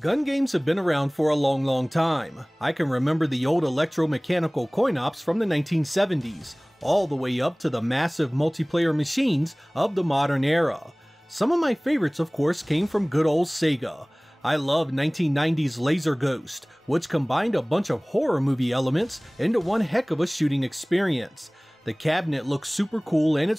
Gun games have been around for a long, long time. I can remember the old electromechanical coin-ops from the 1970s, all the way up to the massive multiplayer machines of the modern era. Some of my favorites, of course, came from good old Sega. I love 1990's Laser Ghost, which combined a bunch of horror movie elements into one heck of a shooting experience. The cabinet looked super cool and it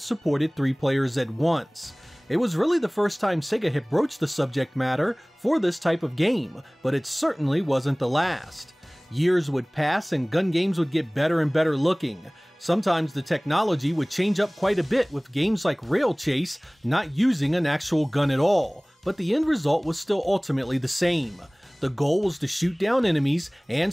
supported three players at once. It was really the first time Sega had broached the subject matter for this type of game, but it certainly wasn't the last. Years would pass and gun games would get better and better looking. Sometimes the technology would change up quite a bit with games like Rail Chase not using an actual gun at all, but the end result was still ultimately the same. The goal was to shoot down enemies and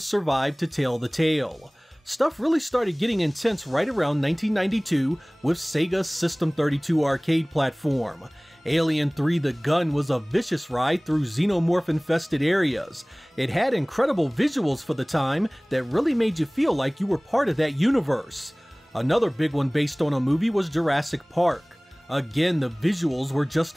survive to tell the tale. Stuff really started getting intense right around 1992 with Sega's System 32 arcade platform. Alien 3 The Gun was a vicious ride through xenomorph-infested areas. It had incredible visuals for the time that really made you feel like you were part of that universe. Another big one based on a movie was Jurassic Park. Again, the visuals were just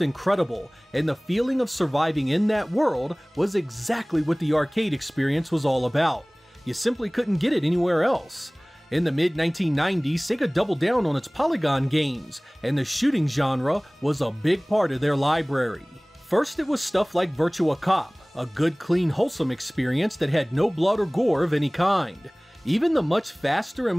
incredible, and the feeling of surviving in that world was exactly what the arcade experience was all about. You simply couldn't get it anywhere else. In the mid 1990s, Sega doubled down on its polygon games, and the shooting genre was a big part of their library. First, it was stuff like Virtua Cop, a good, clean, wholesome experience that had no blood or gore of any kind. Even the much faster and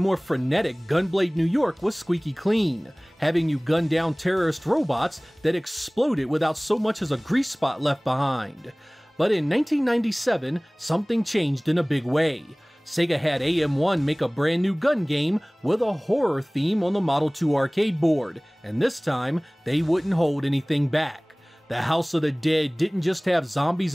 more frenetic Gunblade New York was squeaky clean, having you gun down terrorist robots that exploded without so much as a grease spot left behind. But in 1997, something changed in a big way. Sega had AM1 make a brand new gun game with a horror theme on the Model 2 arcade board, and this time, they wouldn't hold anything back. The House of the Dead didn't just have zombies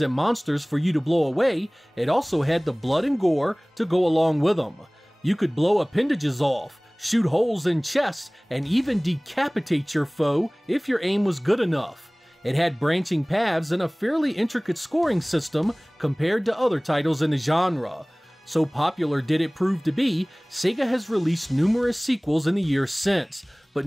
and monsters for you to blow away, it also had the blood and gore to go along with them. You could blow appendages off, shoot holes in chests, and even decapitate your foe if your aim was good enough. It had branching paths and a fairly intricate scoring system compared to other titles in the genre. So popular did it prove to be, Sega has released numerous sequels in the years since, but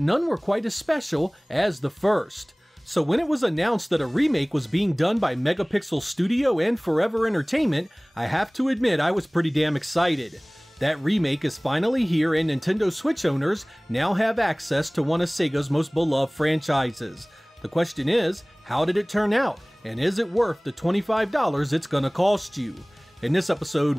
none were quite as special as the first. So when it was announced that a remake was being done by Megapixel Studio and Forever Entertainment, I have to admit I was pretty damn excited. That remake is finally here and Nintendo Switch owners now have access to one of Sega's most beloved franchises. The question is, how did it turn out? And is it worth the $25 it's gonna cost you? In this episode,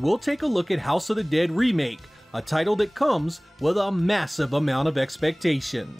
we'll take a look at House of the Dead Remake, a title that comes with a massive amount of expectation.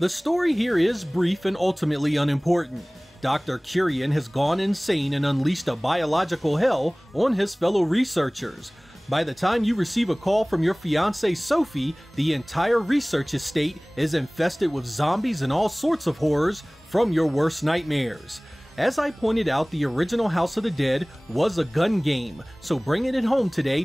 The story here is brief and ultimately unimportant. Dr. Curien has gone insane and unleashed a biological hell on his fellow researchers. By the time you receive a call from your fiancée Sophie, the entire research estate is infested with zombies and all sorts of horrors from your worst nightmares. As I pointed out, the original House of the Dead was a gun game, so bringing it home today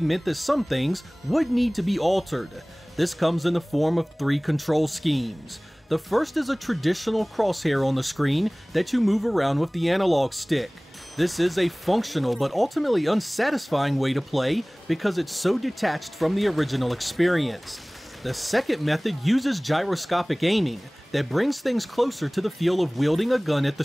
meant that some things would need to be altered. This comes in the form of three control schemes. The first is a traditional crosshair on the screen that you move around with the analog stick. This is a functional but ultimately unsatisfying way to play because it's so detached from the original experience. The second method uses gyroscopic aiming that brings things closer to the feel of wielding a gun at the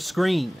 screen.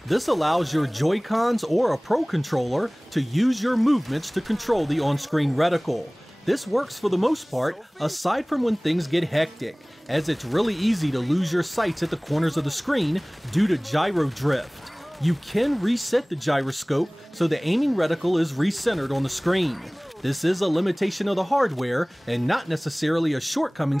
This allows your Joy-Cons or a Pro Controller to use your movements to control the on-screen reticle. This works for the most part, aside from when things get hectic, as it's really easy to lose your sights at the corners of the screen due to gyro drift. You can reset the gyroscope so the aiming reticle is recentered on the screen. This is a limitation of the hardware and not necessarily a shortcoming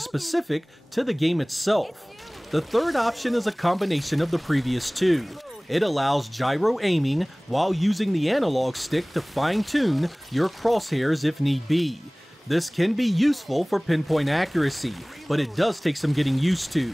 specific to the game itself. The third option is a combination of the previous two. It allows gyro aiming while using the analog stick to fine tune your crosshairs if need be. This can be useful for pinpoint accuracy, but it does take some getting used to.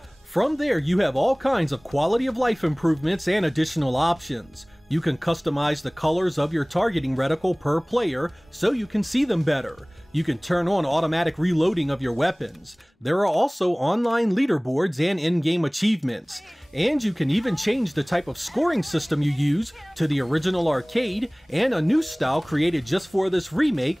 From there, you have all kinds of quality of life improvements and additional options. You can customize the colors of your targeting reticle per player so you can see them better. You can turn on automatic reloading of your weapons. There are also online leaderboards and in-game achievements. And you can even change the type of scoring system you use to the original arcade and a new style created just for this remake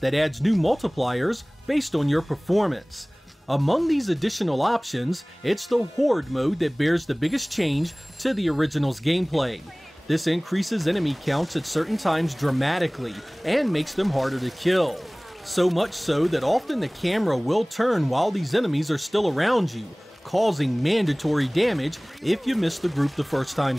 that adds new multipliers based on your performance. Among these additional options, it's the Horde mode that bears the biggest change to the original's gameplay. This increases enemy counts at certain times dramatically and makes them harder to kill. So much so that often the camera will turn while these enemies are still around you, causing mandatory damage if you miss the group the first time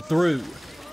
through.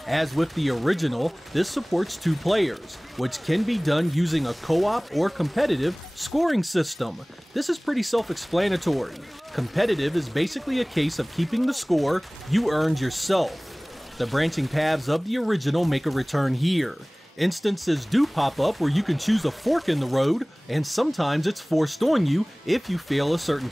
As with the original, this supports two players, which can be done using a co-op or competitive scoring system. This is pretty self-explanatory. Competitive is basically a case of keeping the score you earned yourself. The branching paths of the original make a return here. Instances do pop up where you can choose a fork in the road, and sometimes it's forced on you if you fail a certain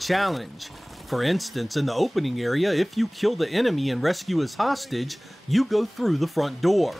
challenge. For instance, in the opening area, if you kill the enemy and rescue his hostage, you go through the front door.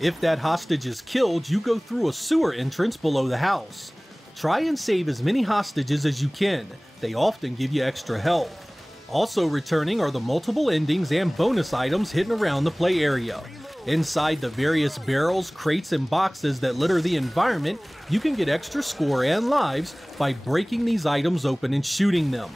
If that hostage is killed, you go through a sewer entrance below the house. Try and save as many hostages as you can, they often give you extra health. Also returning are the multiple endings and bonus items hidden around the play area. Inside the various barrels, crates, and boxes that litter the environment, you can get extra score and lives by breaking these items open and shooting them.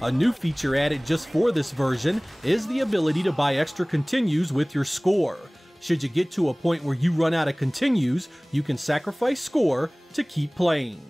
A new feature added just for this version is the ability to buy extra continues with your score. Should you get to a point where you run out of continues, you can sacrifice score to keep playing.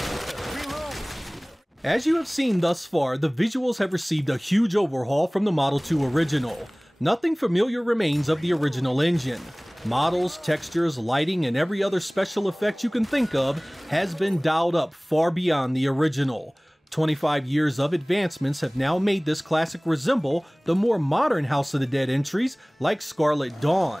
As you have seen thus far, the visuals have received a huge overhaul from the Model 2 original. Nothing familiar remains of the original engine. Models, textures, lighting, and every other special effect you can think of has been dialed up far beyond the original. 25 years of advancements have now made this classic resemble the more modern House of the Dead entries like Scarlet Dawn.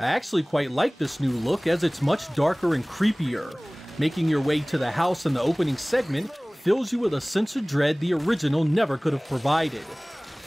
I actually quite like this new look as it's much darker and creepier. Making your way to the house in the opening segment fills you with a sense of dread the original never could have provided.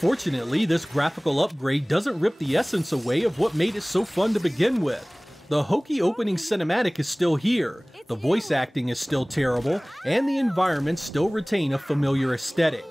Fortunately, this graphical upgrade doesn't rip the essence away of what made it so fun to begin with. The hokey opening cinematic is still here, the voice acting is still terrible, and the environments still retain a familiar aesthetic.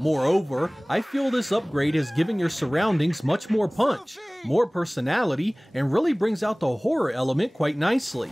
Moreover, I feel this upgrade has given your surroundings much more punch, more personality, and really brings out the horror element quite nicely.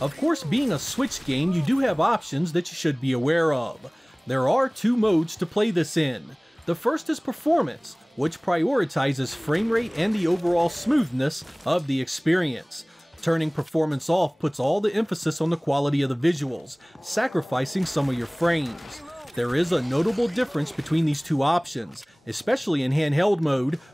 Of course, being a Switch game, you do have options that you should be aware of. There are two modes to play this in. The first is Performance, which prioritizes frame rate and the overall smoothness of the experience. Turning performance off puts all the emphasis on the quality of the visuals, sacrificing some of your frames. There is a notable difference between these two options, especially in handheld mode,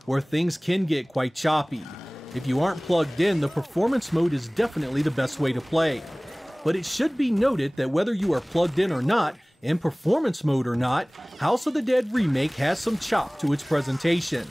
where things can get quite choppy. If you aren't plugged in, the performance mode is definitely the best way to play. But it should be noted that whether you are plugged in or not, in performance mode or not, House of the Dead Remake has some chop to its presentation.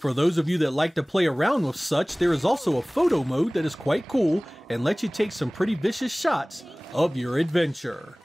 For those of you that like to play around with such, there is also a photo mode that is quite cool and lets you take some pretty vicious shots of your adventure.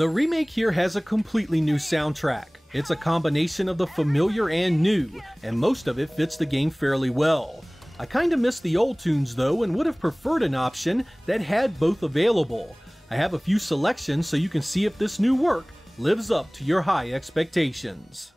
The remake here has a completely new soundtrack. It's a combination of the familiar and new, and most of it fits the game fairly well. I kinda miss the old tunes though and would have preferred an option that had both available. I have a few selections so you can see if this new work lives up to your high expectations.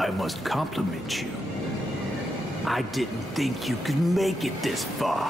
I must compliment you. I didn't think you could make it this far.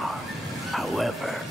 However,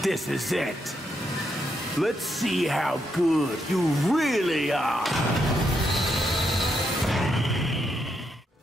this is it. Let's see how good you really are.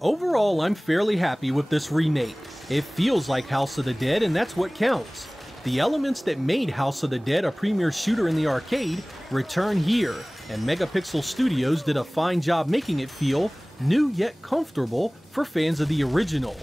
Overall, I'm fairly happy with this remake. It feels like House of the Dead, and that's what counts. The elements that made House of the Dead a premier shooter in the arcade return here, and Megapixel Studios did a fine job making it feel new yet comfortable for fans of the original.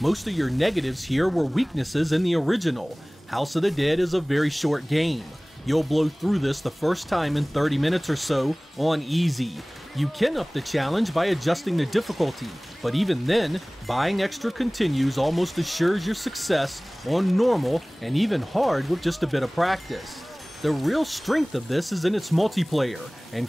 Most of your negatives here were weaknesses in the original. House of the Dead is a very short game. You'll blow through this the first time in 30 minutes or so on easy. You can up the challenge by adjusting the difficulty, but even then, buying extra continues almost assures your success on normal and even hard with just a bit of practice. The real strength of this is in its multiplayer, and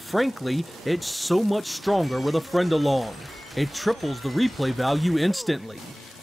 frankly, it's so much stronger with a friend along. It triples the replay value instantly.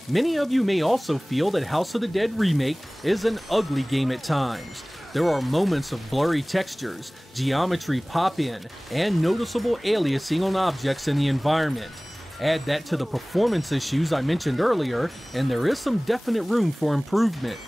Many of you may also feel that House of the Dead Remake is an ugly game at times, there are moments of blurry textures, geometry pop in, and noticeable aliasing on objects in the environment. Add that to the performance issues I mentioned earlier, and there is some definite room for improvement.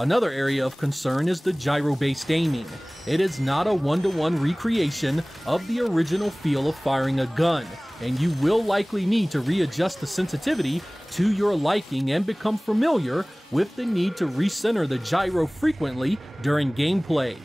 Another area of concern is the gyro-based aiming. It is not a one-to-one -one recreation of the original feel of firing a gun, and you will likely need to readjust the sensitivity to your liking and become familiar with the need to recenter the gyro frequently during gameplay.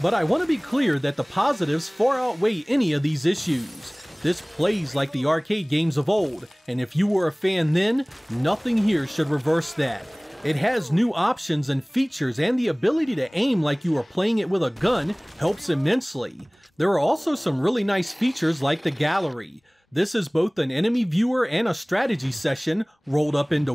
But I want to be clear that the positives far outweigh any of these issues. This plays like the arcade games of old, and if you were a fan then, nothing here should reverse that. It has new options and features, and the ability to aim like you are playing it with a gun helps immensely. There are also some really nice features like the gallery. This is both an enemy viewer and a strategy session rolled up into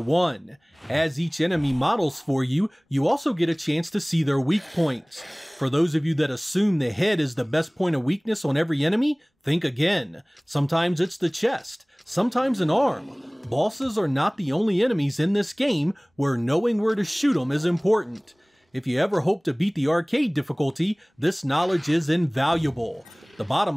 one. As each enemy models for you, you also get a chance to see their weak points. For those of you that assume the head is the best point of weakness on every enemy, think again. Sometimes it's the chest, sometimes an arm. Bosses are not the only enemies in this game where knowing where to shoot them is important. If you ever hope to beat the arcade difficulty, this knowledge is invaluable. The bottom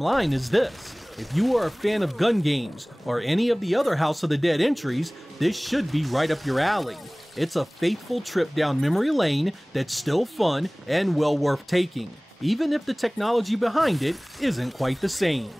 line is this. If you are a fan of gun games or any of the other House of the Dead entries, this should be right up your alley. It's a faithful trip down memory lane that's still fun and well worth taking, even if the technology behind it isn't quite the same.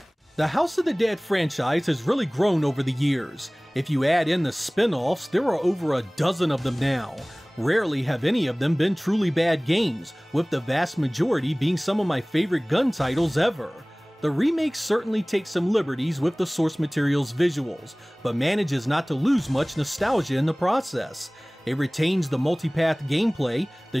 The House of the Dead franchise has really grown over the years. If you add in the spin-offs, there are over a dozen of them now. Rarely have any of them been truly bad games, with the vast majority being some of my favorite gun titles ever. The remake certainly takes some liberties with the source material's visuals, but manages not to lose much nostalgia in the process. It retains the multipath gameplay, the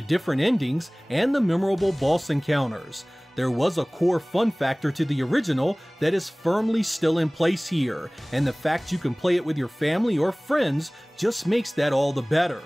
different endings, and the memorable boss encounters there was a core fun factor to the original that is firmly still in place here, and the fact you can play it with your family or friends just makes that all the better.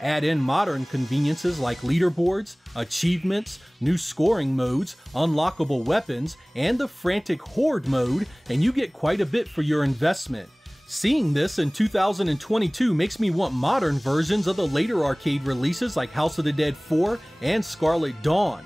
Add in modern conveniences like leaderboards, achievements, new scoring modes, unlockable weapons, and the frantic horde mode, and you get quite a bit for your investment. Seeing this in 2022 makes me want modern versions of the later arcade releases like House of the Dead 4 and Scarlet Dawn.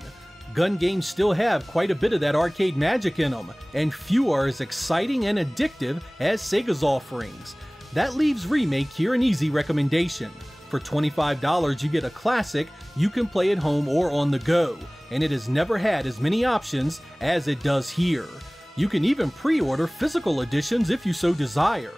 Gun games still have quite a bit of that arcade magic in them, and few are as exciting and addictive as Sega's offerings. That leaves Remake here an easy recommendation. For $25 you get a classic you can play at home or on the go, and it has never had as many options as it does here. You can even pre-order physical editions if you so desire.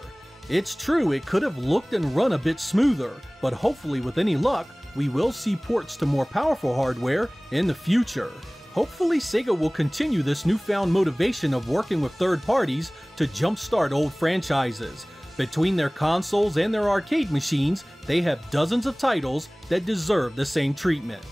It's true it could have looked and run a bit smoother, but hopefully with any luck, we will see ports to more powerful hardware in the future. Hopefully Sega will continue this newfound motivation of working with third parties to jumpstart old franchises. Between their consoles and their arcade machines, they have dozens of titles that deserve the same treatment.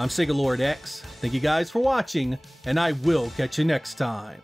I'm Sega Lord X, thank you guys for watching, and I will catch you next time.